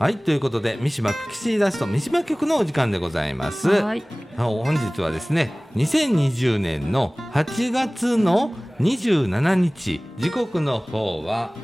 はいということで三島ピクシーダスト三島局のお時間でございます。はい。あ本日はですね2020年の8月の27日時刻の方は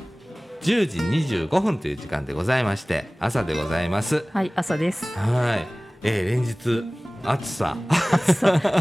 10時25分という時間でございまして朝でございます。はい朝です。はい、えー連日暑さ。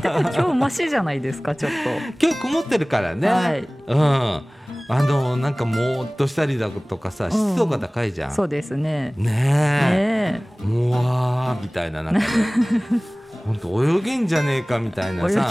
でも今日マシじゃないですかちょっ 今日曇ってるからね、はい。うんあのなんかもーっとしたりだとかさ湿度が高いじゃん、とそうですね。ねえ。ねもわーみたいな中で。本当泳げんじゃねえかみたいなさ。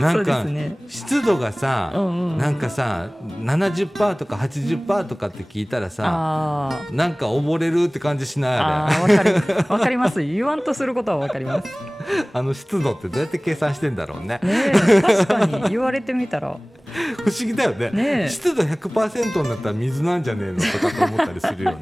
なん そうでかすね。湿度がさ、なんかさ70%とか80%とかって聞いたらさなんか溺れるって感じしないあれ。わかりわかります。言わんとすることはわかります。あの湿度ってどうやって計算してんだろうね。ねえ確かに。言われてみたら 不思議だよね。ねえ。湿度100%になったら水なんじゃねえのとかと思ったりするよね。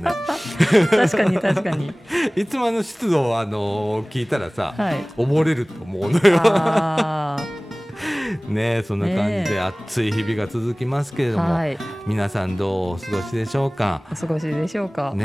確かに確かに。いつもあの湿度をあの聞いたらさ、はい。溺れると思うのよ。あ ねそんな感じで暑い日々が続きますけれども、ーはい。皆さんどうお過ごしでしょうか？お過ごしでしょうか、ね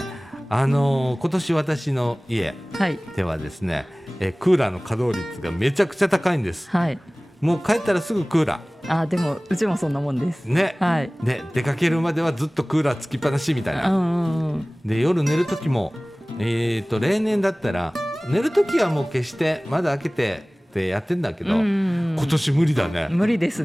え。あのー今年私の家はい。ではですね、えークーラーの稼働率がめちゃくちゃ高いんです。はいもう帰ったらすぐクーラあーでもうちもそんなもんです。ーね、はい。で出かけるまではずっとクーラーつきっぱなしみたいな、うんうんうんで夜寝る時もえー、と例年だったら寝る時はもう消して窓開けてってやってんだけど、今年無理だね、無理です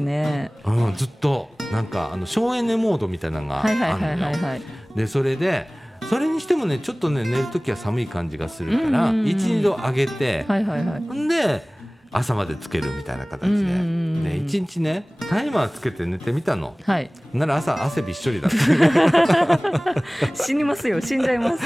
ね。うん、ずっとなんかあの省エネモードみたいなのがあるはいはいはいのい。はいでそれでそれにしてもねちょっとね寝る時は寒い感じがするからうんうんうん12度上げて、はいはいはい。んで朝までつけるみたいな形で、うんうんうんで1日ねタイマーつけて寝てみたの。はい。なら朝汗びっしょりだった。死にますよ。死んじゃいます。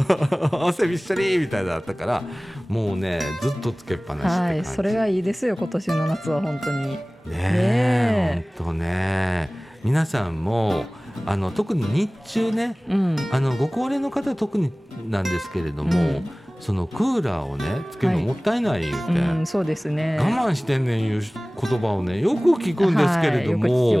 汗びっしょりみたいだったからもうねずっとつけっぱなしはい。それがいいですよ今年の夏は本当に。ねえほんとね。皆さんもあの特に日中ねうん。あのご高齢の方は特になんですけれども、うんそのクーラーをねつけるのはい。もったいない言うて、うんそうですね。我慢してんねんいう言葉をねよく聞くんですけれども、はい、よ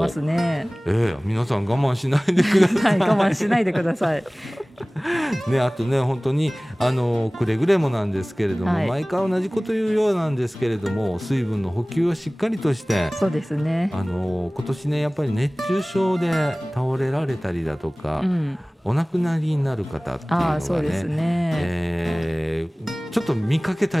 ますね。ええ皆さん我慢しないでくださ。はいい我慢しないでください。ねあとね本当にあのくれぐれもなんですけれども、はい。毎回同じこと言うようなんですけれども水分の補給をしっかりとして。そうですね。あの今年ねやっぱり熱中症で倒れられたりだとか、うんお亡くなりになる方っていうのあがねね、えーちょっと見かけた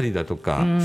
りだとかうん。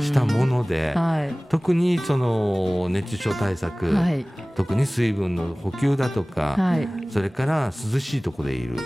したもので、はい。特にその熱中症対策、はい。特に水分の補給だとか、はい。それから涼しいところでいる、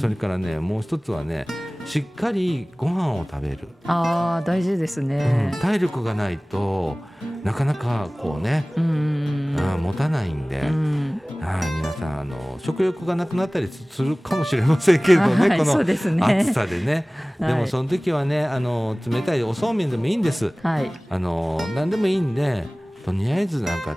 それからねもう一つはねしっかりご飯を食べる、ああ大事ですうねん体力がないとなかなかこうね、うん持たないんで、うん。はい皆さんあの食欲がなくなったりするかもしれませんけれどね、はいこの暑さでね。はい。でもその時はねあの冷たいおそうめんでもいいんです。はい。あの何でもいいんでとりあえずなんか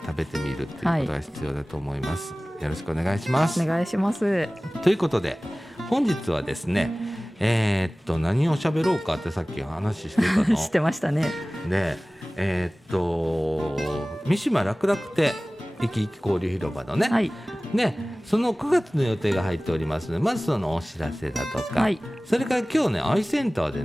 食べてみるっていうことが必要だと思います、よろしくお願いします。お願いします。ということで本日はですねえーっと何を喋ろうかってさっき話してたの？してましたね。でえーっと三島楽々亭生き生き交流広場のね、はい。ね、その9月の予定が入っておりますのでまずそのお知らせだとか、はい。それから今日ねアイセンターで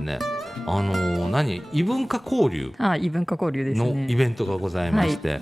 ねあのー何？異文化交流。ああ異文化交流ですのイねベントがございまして、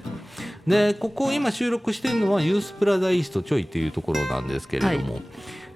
でここ今収録してるのはユースプラザイーストちょいっていうところなんですけれども、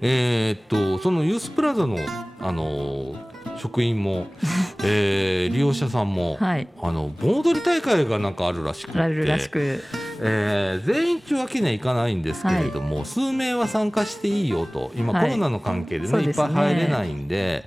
えーっとそのユースプラザの、あのー職員も、えー利用者さんも、はい。あの盆踊り大会がなんかあるらしくてえー全員中わけにはいかないんですけれども、数名は参加していいよと今、はい。コロナの関係で,、ねいっぱい入れないんで、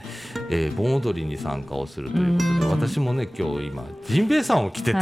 えー盆踊りに参加をするということでうん私もね今日今ジンベエさんを着てて、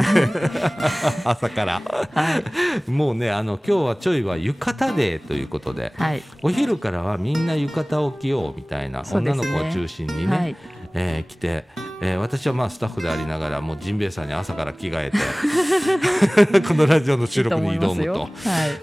朝から。はい。もうねあの今日はちょいは浴衣デーということで、はい。お昼からはみんな浴衣を着ようみたいな、ね女の子を中心にね、はいえー来て、えー私はまあスタッフでありながらもうジンベエさんに朝から着替えて このラジオの収録に挑むいいと思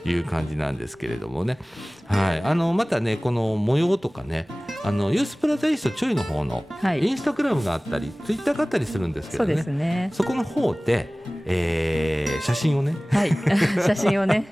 いう感じなんですけれどもね、はい、あのまたねこの模様とかねあのユースプラザイーストちょいの方のはい。インスタグラムがあったり、ツイッターがあったりするんですけそうどねですね。そこの方で、えー写真をねはい。写真をね。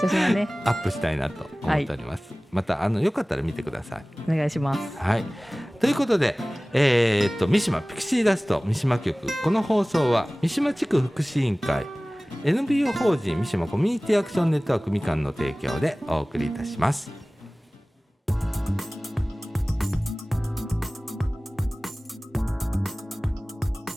写真をね。アップしたいなと思っております。またあのよかったら見てください。お願いします。はい、ということで、えーっと三島ピクシーダスト三島局この放送は三島地区福祉委員会 NPO 法人三島コミュニティアクションネットワークみかんの提供でお送りいたします。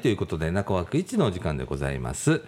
ということで中枠一のお時間でございます。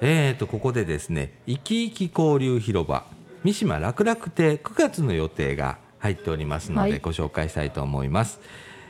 えー、とここでですね生き生き交流広場三島楽楽亭9月の予定が入っておりますので、はい。ご紹介したいと思います。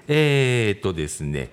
えー、とですね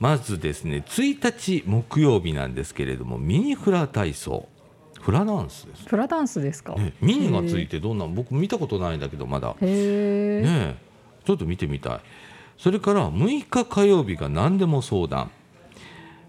まずですね1日木曜日なんですけれどもミニフラ体操。フラダンスです、フラダンスですか、ね、ミニがついてどんなん僕見たことないんだけどまだ。ねえちょっと見てみたい。それから6日火曜日が何でも相談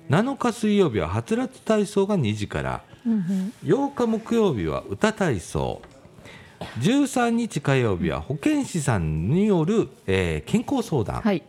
7日水曜日ははつらつ体操が2時からうんうん。8日木曜日は歌体操13日火曜日は保健師さんによる、えー健康相談、はい。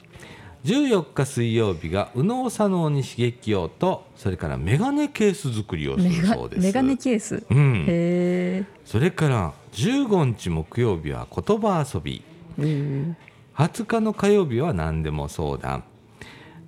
14日水曜日が右脳左脳に刺激をとそれからメガネケース作りをするそうです。メガネケース、うん、へそれから15日木曜日は言葉遊び。えうん。20日の火曜日は何でも相談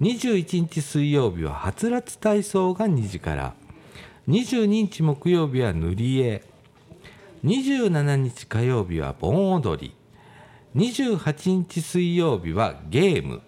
21日水曜日ははつらつ体操が2時から。22日木曜日は塗り絵27日火曜日は盆踊り。28日水曜日はゲーム。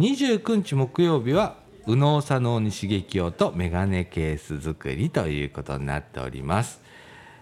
29日木曜日は右脳左脳に刺激をとメガネケース作りということになっております。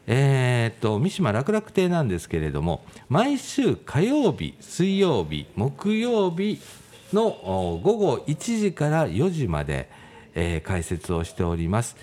えーと三島楽楽亭なんですけれども毎週火曜日水曜日木曜日のお午後1時から4時まで、えー開設をしております。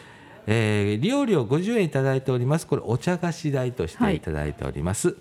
えー利用料50円いただいております。これお茶菓子代としてい。ただいております、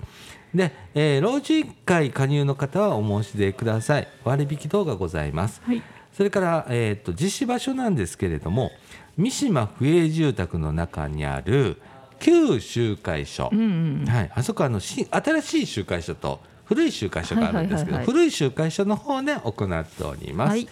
で、えー老人会加入の方はお申し出ください。割引等がございます、はい。それから、えー、と実施場所なんですけれども三島府営住宅の中にある旧集会所、うんうんはい、あそこはあのし新しい集会所と古い集会所があるんですけど、古い集会所の方で行っております。はい。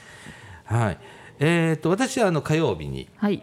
はい。えー、と私はあの火曜日に、はい。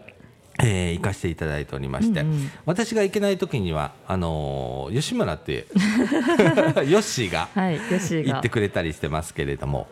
えー行かせていただいておりまして、うんうん。私が行けない時にはあのー吉村っていう ヨッシーが行ってくれたりしてますけれども、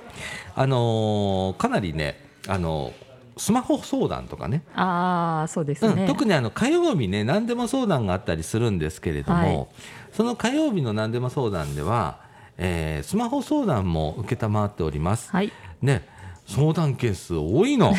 あのーかなりね、あのースマホ相談とかね。ああそうですね、うん、特にあの火曜日ね何でも相談があったりするんですけれども、はい。その火曜日の何でも相談では、えースマホ相談も承っております。はい。ね相談件数多いの。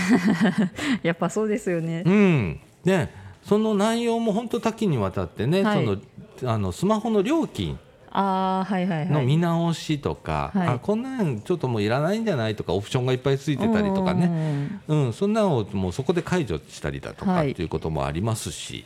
やっぱそうですよね。うん、ねその内容も本当多岐にわたってね、はい。そのあのスマホの料金ああはいはいはい。の見直しとか、はい。あこんなんちょっともういらないんじゃないとかオプションがいっぱいついてたりとかね、ねうん、そんなのをもうそこで解除したりだとかはい。っていうこともありますし、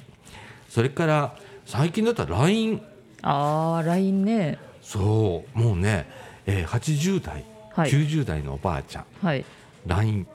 それから最近だったら LINE ああ LINE ねそう。もうね、えー、80代、はい。90代のおばあちゃん。はい。LINE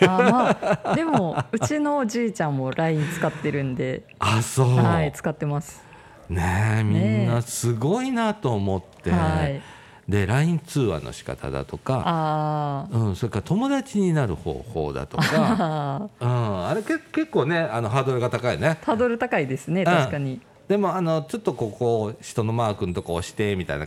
あーまあでもうちのおじいちゃんも LINE 使ってるんで。あそう、はい使ってます。ねえみんなすごいなと思って、はい。で LINE 通話の仕方だとか、あうん、それから友達になる方法だとか、あうん、あれけ結構ねあのハードルが高いね。ハードル高いですね確かにでもあのちょっとここ人のマークのとこ押してみたいな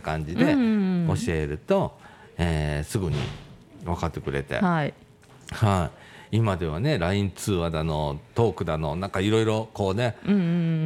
感じで教えると、えーすぐに分かってくれて、はい。はい。今ではね LINE 通話だのトークだのなんかいろいろこうね、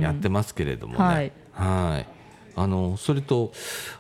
やってますけれどもね、はい。はい。あのそれと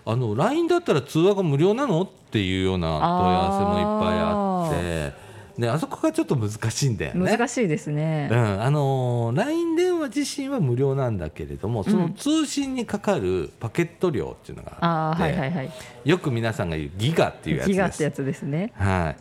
あの LINE だったら通話が無料なのっていうような問い合わせもいっぱいあって。であそこがちょっと難しいんだよね。難しいですね。うん、あのー LINE 電話自身は無料なんだけれどもその通信にかかるパケット料っていうのがああって、あはいはいはい。よく皆さんが言うギガっていうやつです。ギガってやつですね。は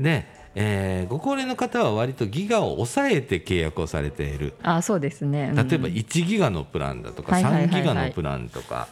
い、で、えーご高齢の方は割とギガを抑えて契約をされている。ああそうですね。うん。例えば1ギガのプランだとかはいはいはいはい。3ギガのプランとか、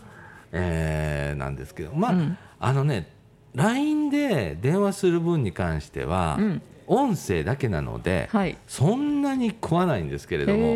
えーなんですけどまあ、うん。あのね LINE で電話する分に関しては、うん音声だけなので、はい。そんなに食わないんですけれども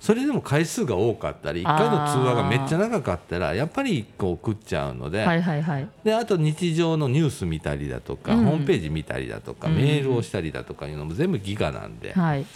それでも回数が多かったり1回の通話がめっちゃ長かったらやっぱりこう食っちゃうので,、はいはいはい。であと日常のニュース見たりだとか、うん。ホームページ見たりだとか、うんメールをしたりだとかいうのも全部ギガなんで,、はい。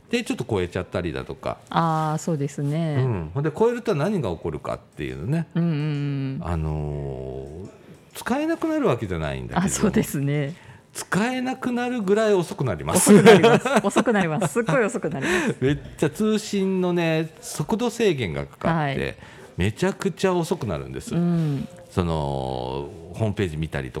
でちょっと超えちゃったりだとか、ああそうですうねん、ほんで超えると何が起こるかっていうのね、うんうんうんあのー使えなくなるわけじゃないんだけどあそうですね使えなくなるぐらい遅くなります。遅くなります。遅くなります。すっごい遅くなります。めっちゃ通信のね速度制限がかかって、はい。めちゃくちゃ遅くなるんです、うん。そのホームページ見たりと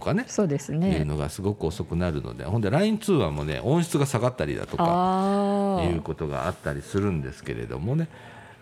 かねそうですいうねのがすごく遅くなるのでほんで LINE 通話もね音質が下がったりだとかあいうことがあったりするんですけれどもね、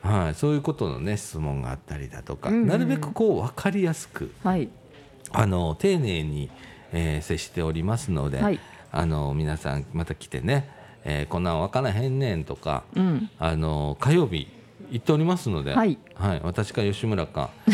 はい、そういうことのね質問があったりだとか、うんうん。なるべくこう分かりやすくあはい。あの丁寧に、えー接しておりますので、はい。あの皆さんまた来てね、えーこんなん分からへんねんとか、うん。あの火曜日行っておりますので、はい。私か吉村か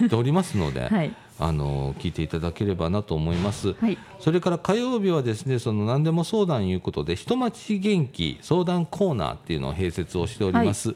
行っておりますので、はい。あの聞いていただければなと思います。はい。それから火曜日はですねその何でも相談いうことで「人町元気相談コーナー」っていうのを併設をしております。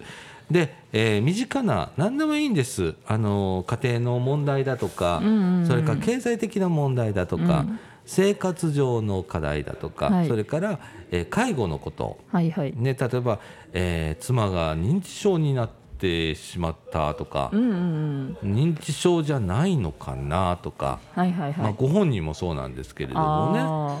で、えー身近な何でもいいんです。あの家庭の問題だとか、それから経済的な問題だとか、うん。生活上の課題だとか、はい。それから、えー介護のこと、はいはい。ね、例えば、えー妻が認知症になってしまったとかう、んうんうん。認知症じゃないのかなとか、はいはいはい。まあ、ご本人もそうなんですけれどもね、あ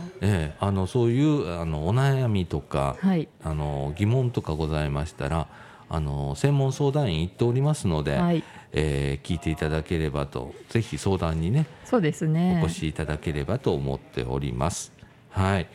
ええあのそういうあのお悩みとか、ーはい。あの疑問とかございましたらあの専門相談員行っておりますので、はい。えー聞いていただければとぜひ相談にねそうですね。お越しいただければと思っております。はい、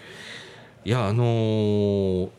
いやあのー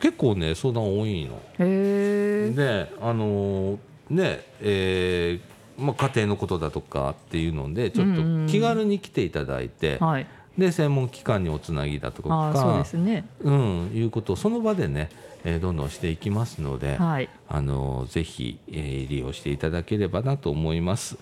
結構ね相談多いの。であのーねえーまあ、家庭のことだとかっていうのでちょっうんうんうん。と気軽に来ていただいて、はい。で専門機関におつなぎだとかそうですね。うん、いうことをその場でね、えーどんどんしていきますので、はい。あのぜひ、えー利用していただければなと思います。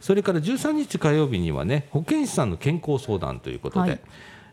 それから13日火曜日にはね保健師さんの健康相談ということで、はい。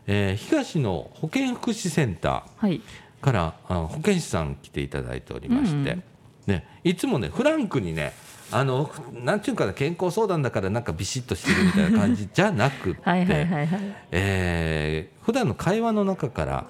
えー東の保健福祉センタはい。ーからあ保健師さん来ていただいておりまして、うんうん。ね、いつもねフランクにねあのなんちゅうかな健康相談だからなんかビシッとしてるみたいな感じじゃなくって はいはいはいはい。えー普段の会話の中から、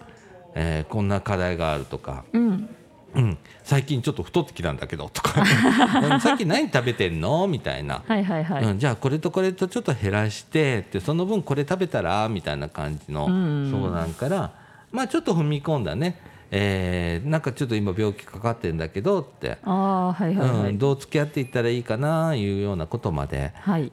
えーこんな課題があるとか、うん。うん、最近ちょっと太ってきたんだけどとか。う ん最近何食べてんの？みたいな、はいはいはい。うん、じゃあこれとこれとちょっと減らしてってその分これ食べたら？みたいな感じのうん。相談から、まあ、ちょっと踏み込んだね、えーなんかちょっと今病気かかってんだけどって、ああはいはいはうん、いどう付き合っていったらいいかな？いうようなことまで、はい。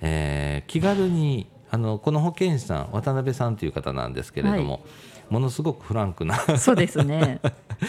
えー気軽にあのこの保健師さん渡辺さんという方なんですけれども、ものすごくフランクな。そうですね。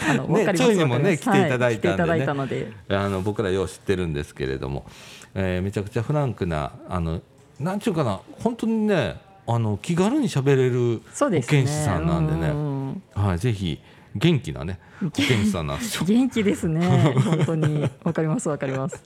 あのねちょいにもね来ていただいたんでね。はいいたので。あの僕らよう知ってるんですけれども、えーめちゃくちゃフランクなあのなんちゅうかな本当にねあの気軽に喋れる保健師さんなんでね。うん。はい、ぜひ元気なね保健師さんなんですよ。元気ですね。本当に。わかりますわかります。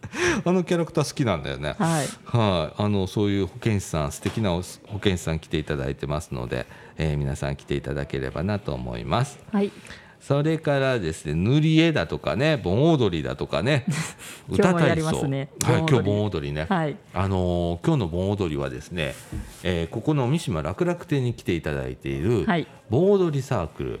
あのキャラクター好きなんだよね。はい。はい、あのそういう保健師さん素敵なお保健師さん来ていただいてますので、えー皆さん来ていただければなと思います。はい。それからですね塗り絵だとかね盆踊りだとかね 今日もやりますね。はい、今日盆踊りね、はい。あのー今日の盆踊りはですね、えーここの三島楽々亭に来ていただいているはい。盆踊りサークル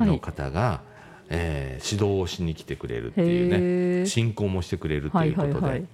の方が、えー指導をしに来てくれるっていうへねー。進行もしてくれるとはいいうことで、はいはい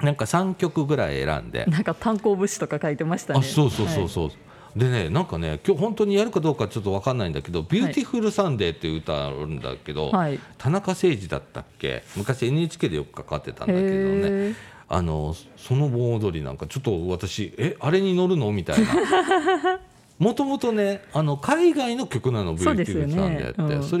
なんか3曲ぐらい選んで。なんか炭鉱節とか書いてましたね。あそうそうそうそう、でねなんかね今日本当にやるかどうかちょっと分かんないんだけど「Beautiful Sunday」っていう歌あるんだけど、はい。田中星児だったっけ？昔 NHK でよくかかってたんだけどね。あのその盆踊りなんかちょっと私えあれに乗るの？みたいな もともとねあの海外の曲なの「Beautiful Sunday」って。そ,、ねうん。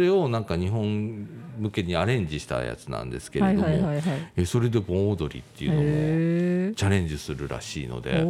れをなんか日本向けにアレンジしたやつなんですけれども、はいはいはいはい。えそれで盆踊りっていうのもへチャレンジするらしいので。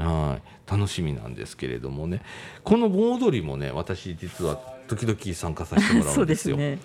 はい、楽しみなんですけれどもね。この盆踊りもね私実は時々参加させてもらそううんでですよ。すね。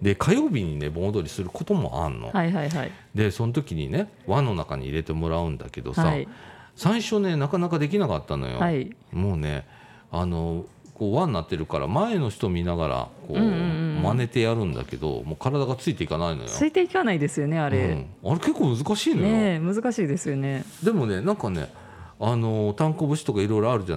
で火曜日にね盆踊りすることもあんの。はいはいはい。でその時にね輪の中に入れてもらうんだけどさ、はい。最初ねなかなかできなかったのよ。はい。もうねあのこう輪になってるから前の人見ながらこう真似てやるんだけどもう体がついていかないのよ。ついていかないですよねあれ、うん、あれ結構難しいのよ、ねえ難しいですよね。でもねなんかねあの単行節とかいろいろあるじゃ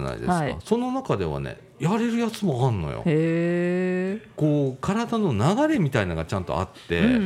ないですか、はい。その中ではねやれるやつもあんのよ。へえ。こう体の流れみたいなのがちゃんとあって、うんうんう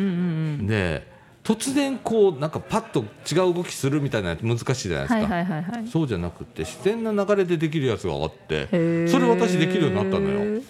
ん。で突然こうなんかパッと違う動きするみたいなやつ難しいじゃないですか、はいはいはいはい。そうじゃなくて自然な流れでできるやつがあってそれ私できるようになったのよ。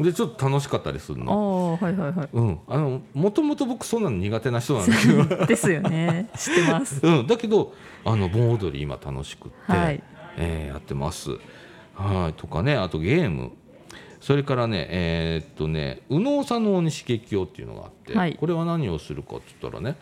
でちょっと楽しかったりするあの。あはいはいはうん、あのもともと僕そんなの苦手な人なんだけど。いですよね。知ってます。うん、だけどあの盆踊り今楽しくって、はい。えーやってます。はい。とかねあとゲーム。それからねえーっとね右脳左脳に刺激をっていうのがあって、はい。これは何をするかって言ったらね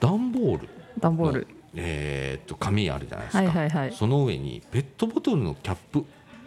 段ボール。段ボール。えーっと紙あるじゃないですか、はいはいはい。その上にペットボトルのキャップ、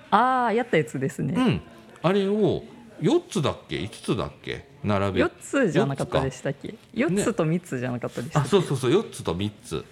ああやったやつですね、うん、あれを4つだっけ？5つだっけ？並べ四つじゃなかったでしたっけ？四つ。と三つじゃなかったでしたっけ、あそうそうそう。4つと3つ。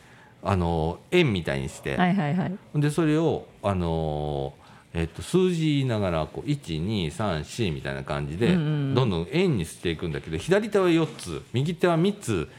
あの円みたいにして、はいはいはい。でそれを、あのーえっと数字言いながらこう1234みたいな感じで、どんどん円にしていくんだけど左手は4つ右手は3つ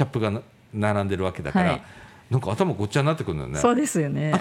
キャップがな並んでるわけだから、はい。なんか頭ごっちゃになってくるんだよね。そうですよね。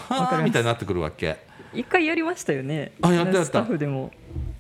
みたいになってくるわけ。す一回やりましたよね。あやったやった。スタッフでも。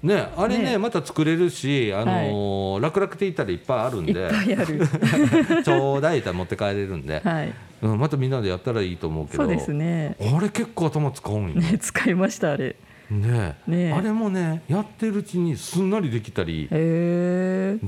ね、あれねね。また作れるし、あのー楽々亭行ったらいっぱいあるんいっでぱいある。ちょうだいたら持って帰れるんで、はい。うん、またみんなでやったらいいと思うけど。そうですね。あれ結構頭使うんよ。ね使いましたあれ。ね。ね。あれもねやってるうちにすんなりできたり。で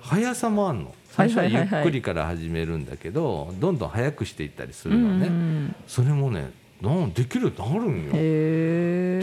速さもあんの最初はゆっくりから始めるんだけどどんどん速くしていったりすうんるのね、うんそれもねなんできるようになるんよ。と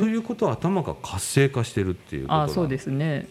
いうことは頭が活性化してるっていうことあそうですね。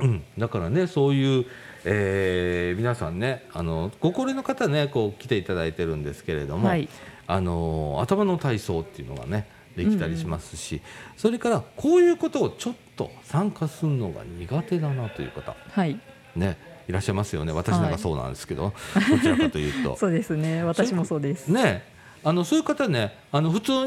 うん、だからねそういう、えー皆さんねあのご高齢の方ねこう来ていただいてるんですけれども、はい。あの頭の体操っていうのがねできたりしますし、それからこういうことをちょっと参加するのが苦手だなという方。はい。ねいらっしゃいますよね。私なんかそうなんですけど、どちらかというと。そうですね。私もそうです。ね。あのそういう方ねあの普通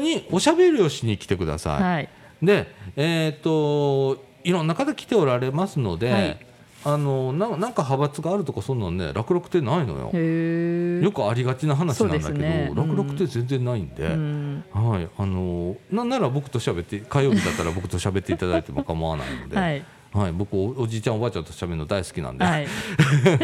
におしゃべりをしに来てください。はい。でえっ、といろんな方来ておられますので、はい。あのななんか派閥があるとかそんなんね楽々ってないのよ。よくありがちな話なんだけど、ねうん楽々って全然ないんで、うん。はい。あのなんなら僕と喋って火曜日だったら僕と喋っていただいても構わないので、はいはい僕おおじいちゃんおばあちゃんと喋るの大好きなんで、はい。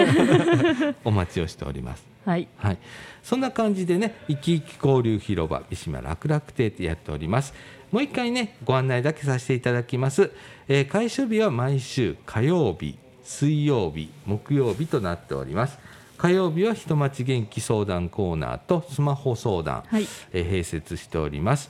お待ちをしております。はい。はい、そんな感じでね「生き生き交流広場三島楽々亭」ってやっております。もう一回ねご案内だけさせていただきます、えー開所日は毎週火曜日水曜日木曜日となっております。火曜日は人町元気相談コーナーとスマホ相談、はい。えー併設しております。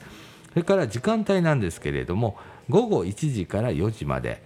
それから時間帯なんですけれども午後1時から4時まで、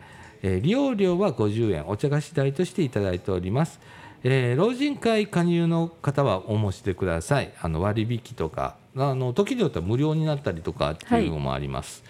えー利用料は50円お茶菓子代としていただいております、えー老人会加入の方はお申し出ください。あの割引とかあの時によっては無料になったりとかっていうのもあります、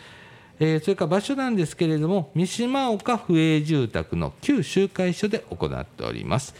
えーそれから場所なんですけれども三島岡府営住宅の旧集会所で行っております。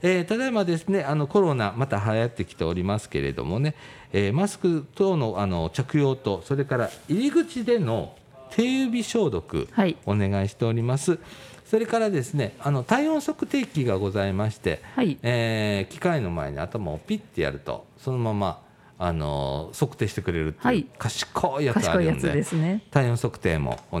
えーただいまですねあのコロナまた流行ってきておりますけれどもね、えーマスク等のあの着用とそれから入り口での手指消毒はい。お願いしております、それからですねあの体温測定器がございまして、はい。えー機械の前に頭をピッてやるとそのままあの測定してくれるっていう、はい。賢いやつあるんでですね。体温測定もお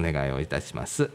願いをいたします。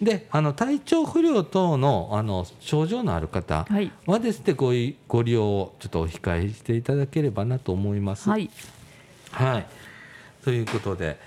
であの体調不良等のあの症状のある方はい。はですねごいご利用をちょっとお控えしていただければなと思います。はい。はい、ということで、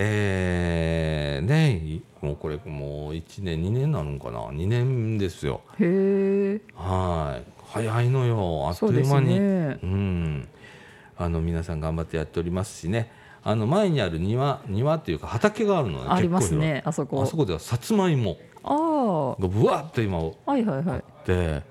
えーねもうこれもう1年2年なのかな？2年ですよ。へえはい。早いのよ。あっという間に。ねうん、あの皆さん頑張ってやっておりますしね。あの前にある庭庭っていうか畑があるのねありますねあそこ。あそこではさつまいもああがぶわっと今はいはいはい。で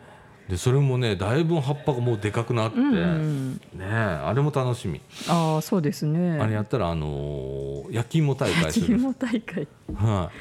でそれもねだいぶ葉っぱがもうでかくなって、うんうん。ねあれも楽しみ、ああそうですね。あれやったらあのー焼き芋大会する、焼き芋大会。は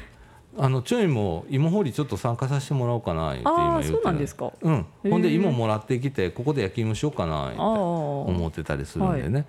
い、あのちょいも芋掘りちょっと参加させてもらおうかなって今ああそう言ってなんですか。うん、ほんで芋もらってきてここで焼き芋しようかなって思ってたりするんでね、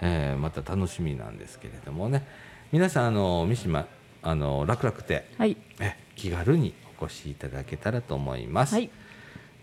えーまた楽しみなんですけれどもね。皆さんあの三島あの楽々亭はい。え気軽にお越しいただけたらと思います、はい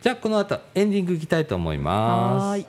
じゃあこの後エンディングいきたいと思います。はーい。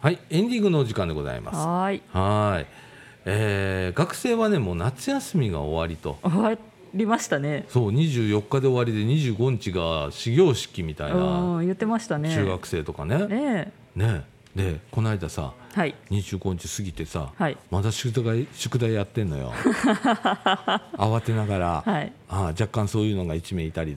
はいエンディングのお時間でございます。はーい。はいえー学生はねもう夏休みが終わりと。終わりましたね。そう24日で終わりで25日が始業式みたいなうん言ってましたね。中学生とかね。ねね。でこの間さえはい。25日過ぎてさ、はい。まだ宿題宿題やってんのよ。慌てながら、はい。ああ若干そういうのが1名いたり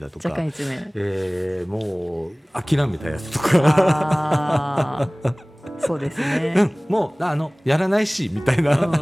だとか。若干一名。えーもう諦めたやつとか、そうですうねん、もうあのやらないしみたいな、うんう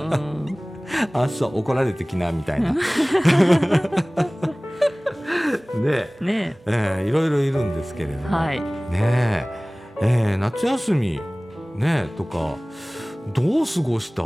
ん。あそう怒られてきなみたいな。で、ね。えーいろいろいるんですけれども、はい。ねえ。えー夏休みねとかどう過ごした？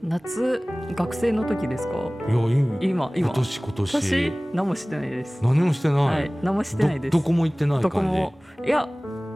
夏学生の時ですか？いやい今今。今年今年。私何もしてないです。何もしてない、はい何もしてないです。どどこも行ってないど感じ？こも。いや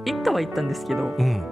行ったは行ったんですけどうんうん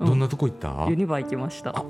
どんなとこ行った、ユニバ行きました。あ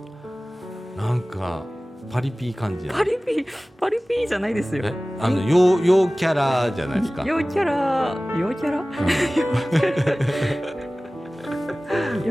なんかパリピー感じやパリピパリピじゃないですよ。え？あの陽陽キャラじゃないですか。陽キャラ陽 キャラ？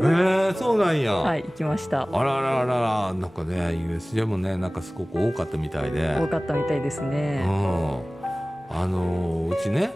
えー、そうなんや、はい行きました。あららららなんかね USJ もねなんかすごく多かったみたいで。多かったみたいですうねん。あのーうちね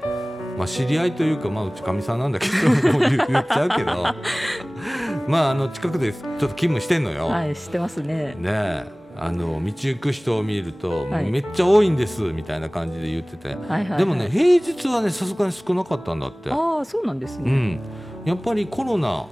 まあ知り合いというかまあうちかみさんなんだけどもう言言っちゃうけど まああの近くでちょっと勤務してんのよ、はい知ってますね。ねえ。あの道行く人を見ると、はい。めっちゃ多いんですみたいな感じで言ってて、はいはいはい。でもね平日はねさすがに少なかったんだって。ああそうなんですね。うん。やっぱりコロナ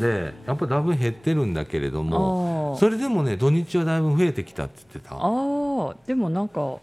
でやっぱだいぶ減ってるんだけれどもあーそれでもね土日はだいぶ増えてきたって言ってた。あーでもなんか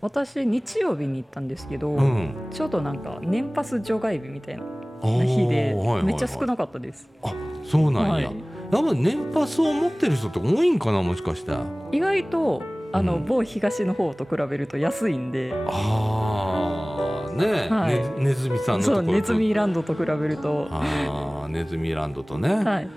私日曜日に行ったんですけど、うん。ちょうどなんか年パス除外日みたいな日でめっちゃ少なかったです、あそうなんや、はい。やっぱ年パスを持ってる人って多いんかなもしかして。あ意外とあの、うん。某東の方と比べると安いんで。あーね,、はい。ねネズミさんのところと。そうネズミランドと比べると。あーネズミランドとね、はい。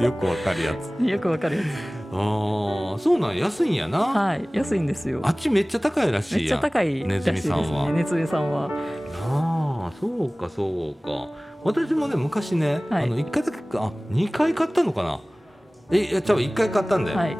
よくわかるやつ。よくわかるやああそうなん安いんやな、つはい。安いんですよ。あっちめっちゃ高いらしいめっちゃ高いネズミさんは。ネズミさんは。ああそうかそうか。私もね昔ね、はい。あの1回だけかあ2回買ったのかな。えいや多分1回買ったんだよ、はい。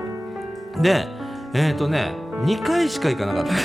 でえっ、ー、とね2回しか行かなかった。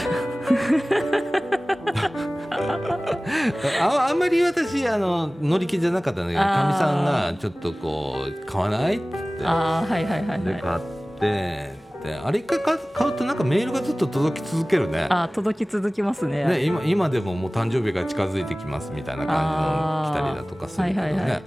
ああんまり私あの乗り気じゃなかったんだけどかみさんがちょっとこう買わないって言って。はいはいはいはい。で買ってであれ一回買買うとなんかメールがずっと届き続けるね。あー届き続きますね。ね今今でももう誕生日が近づいてきますみたいな感じの来たりだとかするけどね、はいはいはい。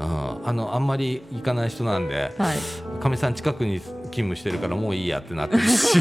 うん、あのあんまり行かない人なんではい。かみさん近くに勤務してるからもういいやってなってるし。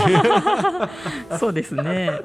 そうですね。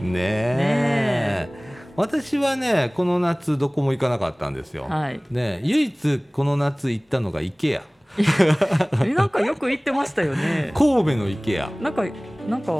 ねえ。私はねこの夏どこも行かなかったんですよ、はい。ね唯一この夏行ったのが IKEA え なんかよく言ってましたよね。神戸の IKEA なんかなんか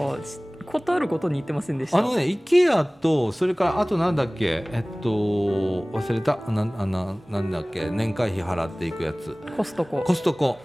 ことあることに言ってませんでした？あのね IKEA とそれからあとなんだっけ？えっと忘れた。なななんだっけ？年会費払っていくやつ。コストコ。コストコ。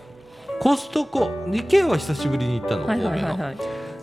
コストコ。IKEA は久しぶりに行ったのはい神戸の、はいはい。はい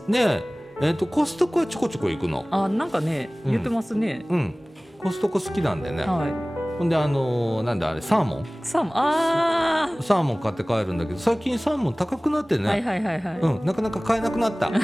で、えっとコストコはちょこちょこ行くの。あなんかねうん。言ってますね、うん。コストコ好きなんでね、はいほんであのーなんだあれサーモン？サーモン？あサーモン買って帰るんだけど最近サーモン高くなってね、あはいはいはいはい、うん、なかなか買えなくなった。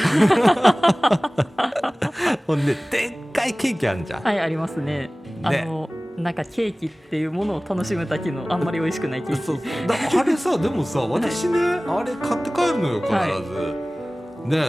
ほんででっかいケーキあるじゃん、はいありますね。あのなんかケーキっていうものを楽しむだけのあんまり美味しくないケーキ。そうだあれさでもさ 私ね、あれ買って帰るのよ必ず、で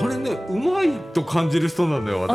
あれねうまいと感じる人なのよ私、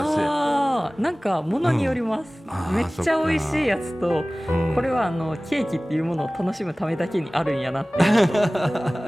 なんかものによります、うん。めっちゃ美味しいやつとうん。これはあのケーキっていうものを楽しむためだけにあるんやなって。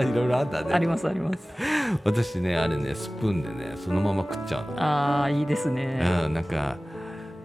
いろいろあったね。ありますあります。私ねあれねスプーンでねそのまま食っちゃうの。あーいいですね、うん、なんか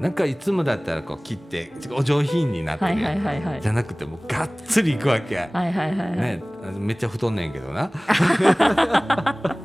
なんかいつもだったらこう切ってお上品になっていはいはいじゃなくてもうがっつりいくわけ、はいはいはいはい、ね、めっちゃ太んねんけどな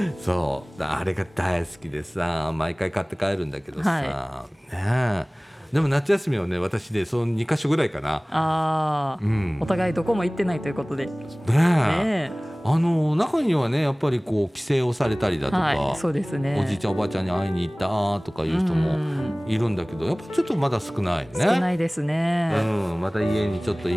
そう。あれが大好きでさ毎回買って帰るんだけどさ、はねえ。でも夏休みはね私でその2か所ぐらいかな、ああ、うん、お互いどこも行ってないということで。ねねええ。あの中にはねやっぱりこう帰省をされたりだとか、はいそうですね。おじいちゃんおばあちゃんに会いに行ったとかいう人もうん。いるんだけどやっぱちょっとまだ少ないね。少ないですね、うん、また家にちょっとい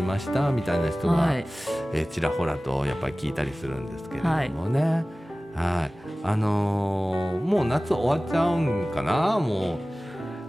ましたみたいな人が、はい。えーちらほらとやっぱり聞いたりするんですけれどもね、はいあのーもう夏終わっちゃうんかな？もう。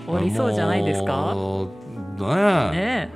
終わりそうじゃないですか？ねえ。ね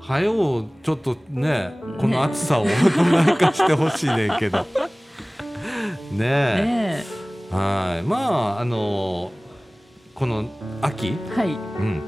はよちょっとねこの暑さをどないかしてほしいねんけど。ねはい。まああのーこの秋、えはい。うん、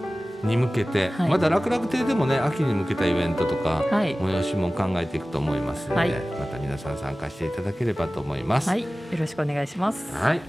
に向けて、はい。また楽々亭でもね秋に向けたイベントとか、はい。催しも考えていくと思いますので、はい。また皆さん参加していただければと思います。はい。よろしくお願いします。はい。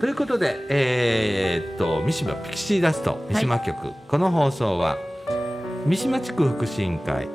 ということで、えーっと三島ピクシーダスト三島局、この放送は三島地区福祉委員会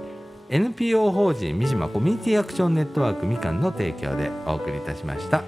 NPO 法人三島コミュニティアクションネットワークみかんの提供でお送りいたしました。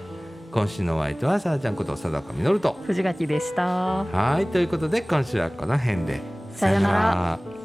今週のお相手はさあちゃんこと佐岡実と。藤垣でした。はい。ということで今週はこの辺でさよなら。ら。